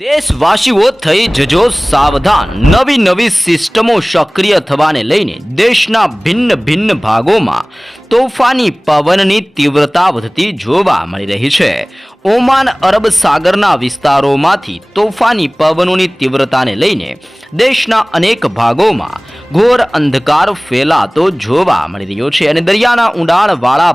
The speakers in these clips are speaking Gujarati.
દેશવાસીઓ થઈ જજો સાવધાન. નવી નવી સિસ્ટમો સક્રિય થવાને લઈને દેશના ભિન્ન ભિન્ન ભાગોમાં તોફાની પવનની તીવ્રતા વધતી જોવા મળી રહી છે. ઓમાન અરબ સાગરના વિસ્તારોમાંથી તોફાની પવનોની તીવ્રતાને લઈને દેશના અનેક ભાગોમાં ઘોર અંધકાર ફેલાતો જોવા મળી રહ્યો છે અને દરિયાના ઊંડાણવાળા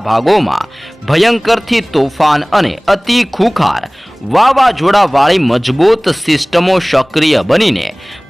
ભાગોમાં ભયંકરથી તોફાન અને અતિ ખુખાર વાવાઝોડાવાળી મજબૂત સિસ્ટમો સક્રિય બનીને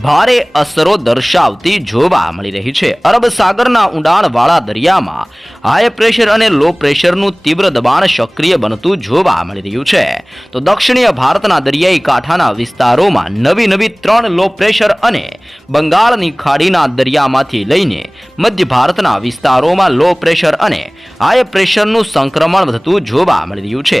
ભારે અસરો દર્શાવતી જોવા મળી રહી છે. અરબ સાગરના ઊંડાણવાળા દરિયામાં હાઈ પ્રેશર અને લો પ્રેશરનું તીવ્ર દબાણ સક્રિય બનતું જોવા મળી રહ્યું છે. તો દક્ષિણીય ભારતના દરિયાઈ કાંઠાના વિસ્તારોમાં નવી નવી ત્રણ લો પ્રેશર અને બંગાળની ખાડીના દરિયામાંથી લઈને મધ્ય ભારતના વિસ્તારોમાં લો પ્રેશર અને હાઈ પ્રેશરનું સંક્રમણ વધતું જોવા મળી રહ્યું છે.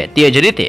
તે જ રીતે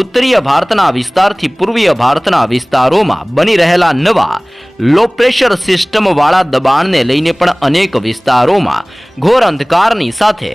ઉત્તરીય ભારતના વિસ્તારથી પૂર્વીય ભારતના વિસ્તારોમાં બની રહેલા નવા લો પ્રેશર સિસ્ટમવાળા દબાણને લઈને પણ અનેક વિસ્તારોમાં ઘોર અંધકારની સાથે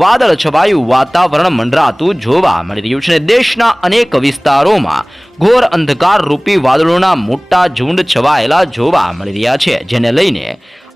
વાદળ છવાયું વાતાવરણ મંડરાતું જોવા મળી રહ્યું છે. દેશના અનેક વિસ્તારોમાં ઘોર અંધકાર રૂપી વાદળોના મોટા ઝુંડ છવાયેલા જોવા મળી રહ્યા છે, જેને લઈને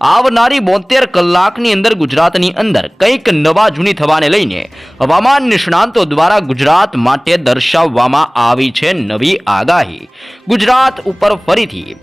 આવનારી બોતેર કલાકની અંદર ગુજરાતની અંદર કંઈક નવા જૂની થવાને લઈને હવામાન નિષ્ણાંતો દ્વારા ગુજરાત માટે દર્શાવવામાં આવી છે નવી આગાહી. ગુજરાત ઉપર ફરીથી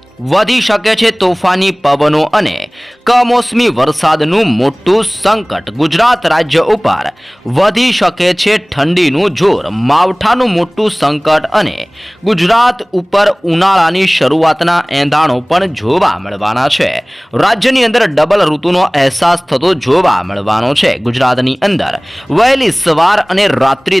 વધી શકે છે તોફાની પવનો અને કમોસમી વરસાદનું મોટું સંકટ. ગુજરાત રાજ્ય ઉપર વધી શકે છે ઠંડીનું જોર. માવઠાનું મોટું સંકટ અને ગુજરાત ઉપર ઉનાળાની શરૂઆતના એંધાણો પણ જોવા મળવાના છે. રાજ્યની અંદર ડબલ ઋતુનો અહેસાસ થતો જોવા મળવાનો છે. ગુજરાતની અંદર વહેલી સવાર અને રાત્રિ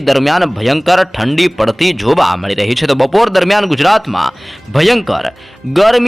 દરમિયાન ભયંકર ઠંડી પડતી જોવા મળી રહી છે. તો બપોર દરમિયાન ગુજરાતમાં ભયંકર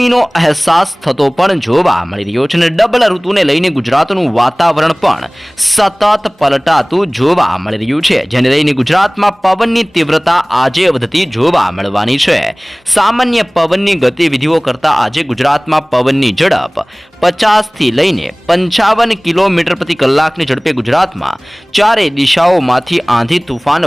ગરમીનો અહેસાસ થતો પણ જોવા મળી રહ્યો છે અને ડબલ ઋતુને લઈને ગુજરાતનું વાતાવરણ પણ સતત પલટાતું જોવા મળી રહ્યું છે. જેને લઈને ગુજરાતમાં પવનની તીવ્રતા આજે વધતી જોવા મળવાની છે. સામાન્ય પવનની ગતિવિધિઓ કરતાં આજે ગુજરાતમાં પવનની ઝડપ પચાસથી લઈને પંચાવન કિલોમીટર પ્રતિ કલાકની ઝડપે ગુજરાતમાં ચારે દિશાઓમાંથી આંધી તુફાન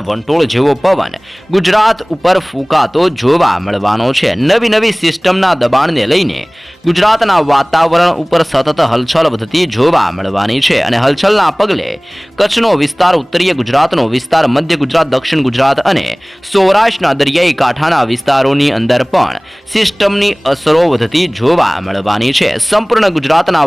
વંટોળ જેવો પવન ગુજરાત ઉપર ફૂંકાતો જોવા મળવાનો છે. નવી નવી સિસ્ટમના દબાણને લઈને ગુજરાતના વાતાવરણ ઉપર સતત હલચલ વધતી જોવા મળવાની છે અને હલચલના પગલે કચ્છનો વિસ્તાર, ઉત્તરીય ગુજરાતનો વિસ્તાર, મધ્ય ગુજરાત, દક્ષિણ ગુજરાત અને સૌરાષ્ટ્રના દરિયાઈ કાંઠાના વિસ્તારોની અંદર પણ સિસ્ટમની અસરો વધતી જોવા મળવાની છે. સંપૂર્ણ ગુજરાતના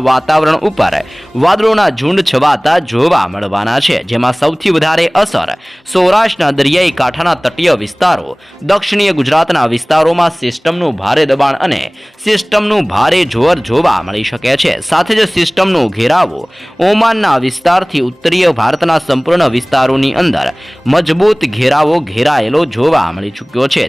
વાતાવરણ ઉપર વાદળોના ઝુંડ છવાતા જોવા મળવાના છે, જેમાં સૌથી વધારે અસર સૌરાષ્ટ્રના દરિયાઈ કાંઠાના તટીય વિસ્તારો, દક્ષિણીય ગુજરાતના વિસ્તારોમાં સિસ્ટમનું ભારે દબાણ અને સિસ્ટમનું ભારે જોર જોવા મળી શકે છે. સાથે જ સિસ્ટમનો ઘેરાવો. ઓમાનના વિસ્તારથી ઉત્તરીય ભારતના સંપૂર્ણ વિસ્તારોની અંદર મજબૂત ઘેરાવો ઘેરાયેલો જોવા મળી ચૂક્યો છે.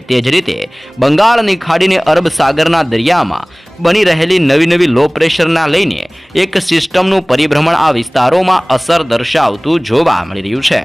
તે જ રીતે બંગાળની ખાડીને અરબ સાગરના દરિયામાં બની રહેલી નવી નવી લો પ્રેશરના લઈને એક સિસ્ટમનું પરિભ્રમણ આ વિસ્તારોમાં અસર દર્શાવતું જોવા મળી રહ્યું છે.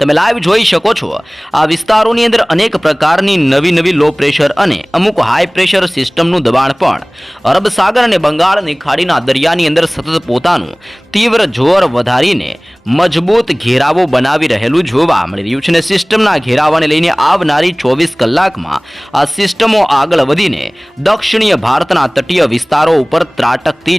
તમે લાઈવ જોઈ શકો છો. આ વિસ્તારોની અંદર અનેક પ્રકારની નવી નવી લો પ્રેશર અને અમુક હાઈ પ્રેશર સિસ્ટમનું દબાણ પણ. અરબ સાગર અને બંગાળની ખાડીના દરિયાની અંદર સતત પોતાનું તીવ્ર જોર વધારીને મજબૂત ઘેરાવો બનાવી રહેલું જોવા મળી રહ્યું છે અને સિસ્ટમના ઘેરાવાને લઈને આવનારી ચોવીસ કલાકમાં આ સિસ્ટમો આગળ વધીને દક્ષિણીય ભારતના તટીય વિસ્તારો ઉપર ત્રાટકતી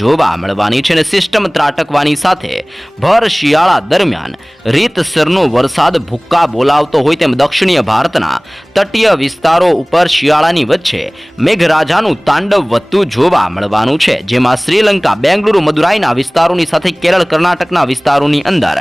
જોવા મળવાની છે અને સિસ્ટમ ત્રાટકવાની સાથે ભર શિયાળા દરમિયાન રીતસરનો વરસાદ ભૂક્કા બોલાવતો હોય તેમ દક્ષિણીય ભારતના તટીય વિસ્તારો ઉપર શિયાળાની વચ્ચે મેઘરાજાનું તાંડવ વધતું જોવા મળવાનું છે, જેમાં શ્રીલંકા, બેંગલુરુ, મદુરાઈના વિસ્તારોની સાથે કેરળ, કર્ણાટકના વિસ્તારોની અંદર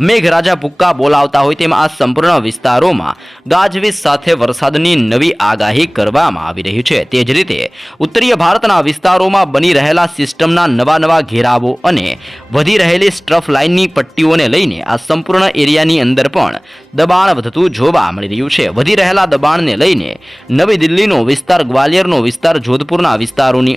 મેઘરાજા ભૂક્કા બોલાવતા હોય તેમ આ સંપૂર્ણ વિસ્તારોમાં ગાજવીજ સાથે વરસાદની નવી આગાહી કરવામાં આવી રહી છે. તે જ રીતે ઉત્તરીય ભારતના વિસ્તારોમાં બની રહેલા સિસ્ટમના નવા નવા ઘેરાવો અને વધી રહેલી સ્ટ્રફ લાઇનની પટ્ટીઓને લઈને આ સંપૂર્ણ એરિયાની અંદર પણ દબાણ વધતું જોવા મળી રહ્યું છે. વધી રહેલા દબાણને લઈને નવી દિલ્હીનો વિસ્તાર, ગ્વાલિયરનો વિસ્તાર, જોધપુરના વિસ્તારોની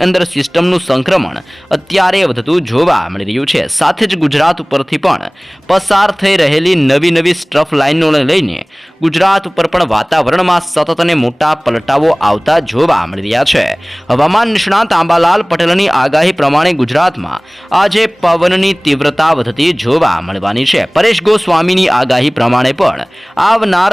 અંદર સિસ્ટમનું સંક્રમણ અત્યારે વધતું જોવા મળી રહ્યું છે. સાથે જ ગુજરાત ઉપરથી પણ પસાર થઈ રહેલી નવી નવી સ્ટ્રફ લાઇનોને લઈને ગુજરાત ઉપર પણ વાતાવરણમાં સતત અને મોટા પલટાવો આવતા જોવા મળી રહ્યા છે. હવામાન નિષ્ણાંત આંબાલાલ પટેલની આગાહી પ્રમાણે ગુજરાતમાં આજે પવનની તીવ્રતા વધતી જોવા મળવાની છે. પરેશ ગોસ્વામીની આગાહી પ્રમાણે પણ આવનાર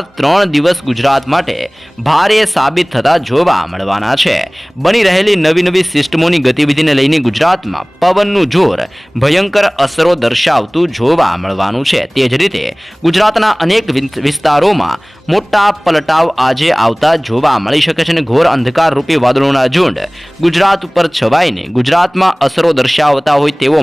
ત્રણ દિવસ ગુજરાત માટે ભારે સાબિત થતા જોવા મળવાના છે. બની રહેલી નવી નવી સિસ્ટમોની ગતિવિધિને લઈને ગુજરાતમાં પવનનું જોર ભયંકર અસરો દર્શાવતું જોવા મળવાનું છે. તે જ રીતે ગુજરાતના અનેક વિસ્તારોમાં મોટા પલટાવ આજે આવતા જોવા મળી શકે છે અને ઘોર અંધકાર રૂપી વાદળોના ઝુંડ ગુજરાત ઉપર છવાઈને ગુજરાતમાં અસરો દર્શાવતા હોય તેવો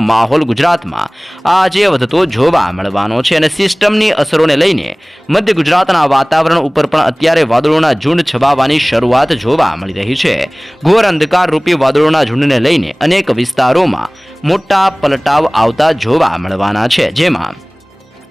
માહોલ ગુજરાતમાં આજે વધતો જોવા મળવાનો છે અને સિસ્ટમની અસરોને લઈને મધ્ય ગુજરાતના વાતાવરણ ઉપર પણ અત્યારે વાદળોના ઝુંડ છવાવાની શરૂઆત જોવા મળી રહી છે. ઘોર અંધકાર રૂપી વાદળોના ઝુંડને લઈને અનેક વિસ્તારોમાં મોટા પલટાવ આવતા જોવા મળવાના છે. જેમાં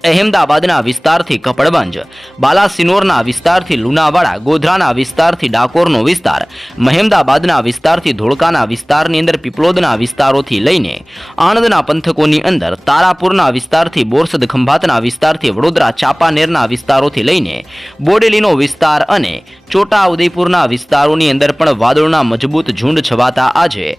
અહેમદાબાદના વિસ્તારથી કપડવંજ બાલાસિનોરના વિસ્તારથી લુણાવાડા, ગોધરાના વિસ્તારથી ડાકોરનો વિસ્તાર, મહેમદાબાદના વિસ્તારથી ધોળકાના વિસ્તારની અંદર પીપલોદના વિસ્તારોથી લઈને આણંદના પંથકોની અંદર, તારાપુરના વિસ્તારથી બોરસદ ખંભાતના વિસ્તારથી વડોદરા, ચાપાનેરના વિસ્તારોથી લઈને બોડેલીનો વિસ્તાર અને છોટાઉદેપુરના વિસ્તારોની અંદર પણ વાદળોના મજબૂત ઝુંડ છવાતા આજે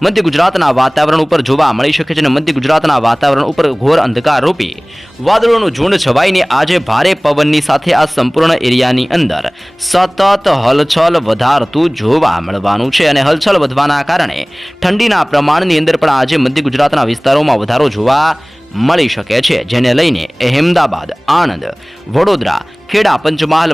મધ્ય ગુજરાતના વાતાવરણ ઉપર જોવા મળી શકે છે અને મધ્ય ગુજરાતના વાતાવરણ ઉપર ઘોર અંધકાર રૂપી વાદળોનું ઝુંડ છવાઈને આજે ભારે પવનની સાથે આ સંપૂર્ણ એરિયાની અંદર સતત હલચલ વધારતું જોવા મળવાનું છે અને હલચલ વધવાના કારણે ઠંડીના પ્રમાણની અંદર પણ આજે મધ્ય ગુજરાતના વિસ્તારોમાં વધારો જોવા મળી શકે છે, જેને લઈને અહેમદાબાદ, આણંદ, વડોદરા ખેડા, પંચમહાલ,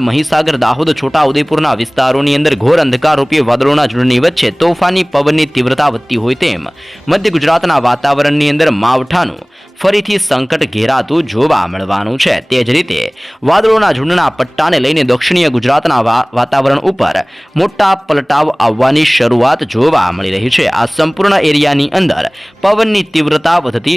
મહીસાગર, દાહોદ, છોટાઉદેપુરના વિસ્તારોની અંદર ઘોર અંધકારરૂપી વાદળોના ઝુંડની વચ્ચે તોફાની પવનની તીવ્રતા વધતી હોય તેમ મધ્ય ગુજરાતના વાતાવરણની અંદર માવઠાનું ફરીથી સંકટ ઘેરાતું જોવા મળવાનું છે. તે જ રીતે વાદળોના ઝુંડના પટ્ટાને લઈને દક્ષિણીય ગુજરાતના વાતાવરણ ઉપર મોટા પલટાવ આવવાની શરૂઆત જોવા મળી રહી છે. આ સંપૂર્ણ એરિયાની અંદર પવનની તીવ્રતા વધતી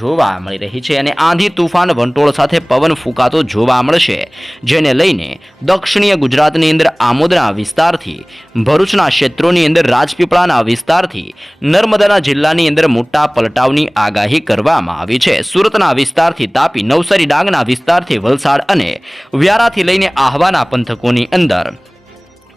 જોવા મળી રહી છે અને આંધી તુફાન વંટોળ સાથે પવન ફૂંકાતો જોવા મળશે, જેને લઈને દક્ષિણીય ગુજરાતની અંદર આમોદના વિસ્તારથી, ભરૂચના ક્ષેત્રોની અંદર રાજપીપળાના વિસ્તારથી, નર્મદાના જિલ્લાની અંદર મોટા પલટાવની આગાહી કરવામાં આવી છે. સુરતના વિસ્તારથી તાપી, નવસારી ડાંગના વિસ્તારથી વલસાડ અને વ્યારાથી લઈને આહવાના પંથકોની અંદર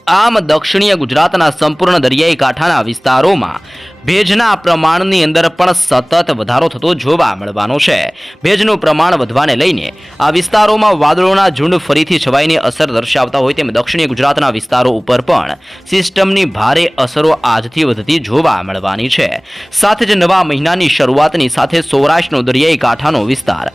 આમ દક્ષિણીય ગુજરાતના સંપૂર્ણ દરિયાઈ કાંઠાના વિસ્તારોમાં ભેજના પ્રમાણની અંદર પણ સતત વધારો થતો જોવા મળવાનો છે. ભેજનું પ્રમાણ વધવાને લઈને આ વિસ્તારોમાં વાદળોના ઝુંડ ફરીથી છવાઈને અસર દર્શાવતા હોય તેમ દક્ષિણીય ગુજરાતના વિસ્તારો ઉપર પણ સિસ્ટમની ભારે અસરો આજથી વધતી જોવા મળવાની છે. સાથે જ નવા મહિનાની શરૂઆતની સાથે સૌરાષ્ટ્રનો દરિયાઈ કાંઠાનો વિસ્તાર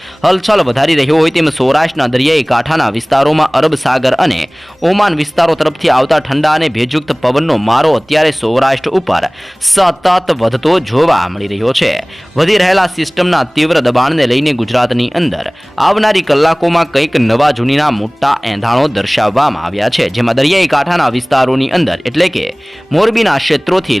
હલચલ વધારી રહ્યો હોય તેમ સૌરાષ્ટ્રના દરિયાઈ કાંઠાના વિસ્તારોમાં અરબ સાગર અને ઓમાન વિસ્તારો તરફથી આવતા ઠંડા અને ભેજયુક્ત પવનનો મારો અત્યારે સૌરાષ્ટ્ર ઉપર સતત વધતો જોવા મળી રહ્યો છે. વધી રહેલા સિસ્ટમના તીવ્ર દબાણને લઈને ગુજરાતની અંદર આવનારી કલાકોમાં કંઈક નવા જૂનીના મોટા એંધાણો દર્શાવવામાં આવ્યા છે. જેમાં દરિયાઈ કાંઠાના વિસ્તારોની અંદર એટલે કે મોરબીના ક્ષેત્રોથી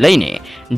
લઈને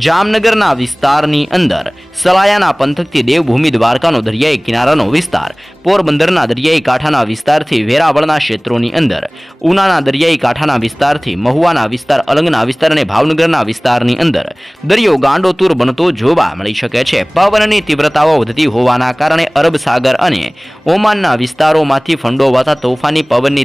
જામનગરના વિસ્તારની અંદર સલાયાના પંથકથી દેવભૂમિ દ્વારકાનો દરિયાઈ કિનારાનો વિસ્તાર, પોરબંદરના દરિયાઈ કાંઠાના વિસ્તારથી વેરાવળના ક્ષેત્રોની અંદર ઉનાના દરિયાઈ કાંઠાના વિસ્તારથી મહુવાના વિસ્તાર અલંગના વિસ્તાર અને ભાવનગરના વિસ્તારની અંદર દરિયો ગાંડોતુર બનતો જોવા મળી શકે છે. પવનની તીવ્રતાઓ વધતી હોવાના કારણે અરબ સાગર અને ઓમાનના વિસ્તારોમાંથી ફંડોવાતા તોફાની પવનની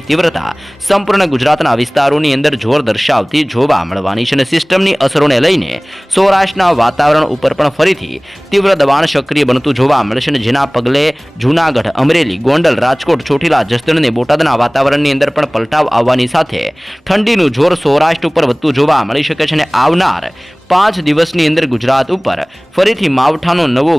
તીવ્રતા સંપૂર્ણ ગુજરાતના વિસ્તારોની અંદર જોર દર્શાવતી જોવા મળવાની છે અને સિસ્ટમની અસરોને લઈને સૌરાષ્ટ્રના વાતાવરણ ઉપર પણ ફરીથી તીવ્ર દબાણ સક્રિય બનતું જોવા મળશે અને જેના પગલે જૂનાગઢ, અમરેલી, ગોંડલ, રાજકોટ, ચોટીલા જસદણ અને બોટાદના વાતાવરણની અંદર પણ પલટાવ આવવાની સાથે ઠંડીનું જોર સૌરાષ્ટ્ર ઉપર વધતું જોવા મળી શકે છે અને આવનાર પાંચ દિવસની અંદર ગુજરાત ઉપર ફરીથી માવઠાનો નવો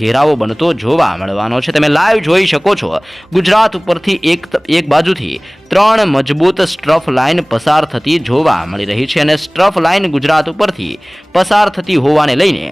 ઘેરાવો બનતો જોવા મળવાનો છે. તમે લાઈવ જોઈ શકો છો. ગુજરાત ઉપરથી એક એક બાજુથી ત્રણ મજબૂત સ્ટ્રફ લાઇન પસાર થતી જોવા મળી રહી છે અને સ્ટ્રફ લાઇન ગુજરાત ઉપરથી પસાર થતી હોવાને લઈને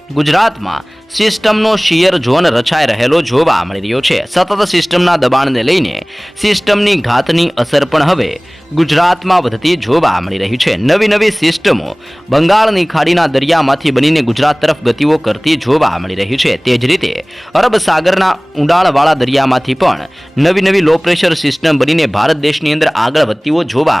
ગુજરાતમાં સિસ્ટમનો શિયર ઝોન રચાઈ રહેલો જોવા મળી રહ્યો છે. સતત સિસ્ટમના દબાણને લઈને સિસ્ટમની ઘાતની અસર પણ હવે ગુજરાતમાં વધતી જોવા મળી રહી છે. નવી નવી સિસ્ટમો બંગાળની ખાડીના દરિયામાંથી બનીને ગુજરાત તરફ ગતિઓ કરતી જોવા મળી રહી છે. તે જ રીતે અરબ સાગરના ઊંડાણવાળા દરિયામાંથી પણ નવી નવી લો પ્રેશર સિસ્ટમ બનીને ભારત દેશની અંદર આગળ વધતીઓ જોવા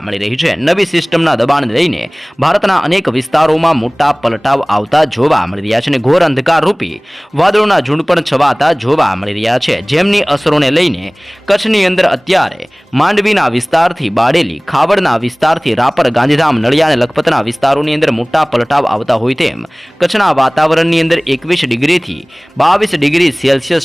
મળી રહી છે. નવી સિસ્ટમના દબાણને લઈને ભારતના અનેક વિસ્તારોમાં મોટા પલટાવ આવતા જોવા મળી રહ્યા છે ઘોર અંધકાર રૂપી વાદળોના ઝુંડ પણ છવાતા જોવા મળી રહ્યા છે. જેમની અસરોને લઈને કચ્છની અંદર અત્યારે માંડવીના વિસ્તારથી બાડેલી, ખાવડના વિસ્તારથી રાપર, ગાંધીધામ નળિયા અને લખપતના વિસ્તારોની અંદર મોટા પલટાવ આવતા હોય તેમ કચ્છના વાતાવરણની અંદર એકવીસ ડિગ્રીથી બાવીસ ડિગ્રી સેલ્સિયસ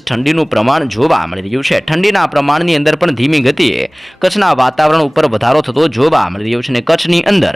ઠંડીનું પ્રમાણ જોવા મળી રહ્યું છે. ઠંડીના પ્રમાણની અંદર પણ ધીમી ગતિએ કચ્છના વાતાવરણ ઉપર વધારો થતો જોવા મળી રહ્યો છે અને કચ્છની અંદર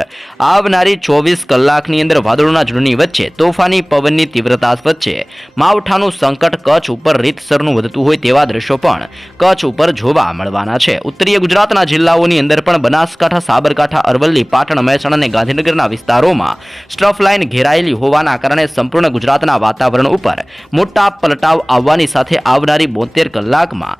આવનારી ચોવીસ કલાકની અંદર વાદળોના ઝુંડની વચ્ચે તોફાની પવનની તીવ્રતા છે. માવઠાનું સંકટ કચ્છ ઉપર રીતસરનું વધતું હોય તેવા દ્રશ્યો પણ કચ્છ ઉપર જોવા મળવાના છે. ઉત્તરીય ગુજરાતના જિલ્લાઓની અંદર પણ બનાસકાંઠા, સાબરકાંઠા, અરવલ્લી, પાટણ, મહેસાણા અને ગાંધીનગરના વિસ્તારોમાં સ્ટ્રફ લાઇન ઘેરાયેલી હોવાના કારણે સંપૂર્ણ ગુજરાતના વાતાવરણ ઉપર મોટા પલટાવ આવવાની સાથે આવનારી બોતેર કલાકમાં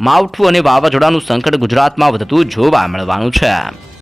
માવઠું અને વાવાઝોડાનું સંકટ ગુજરાતમાં વધતું જોવા મળવાનું છે.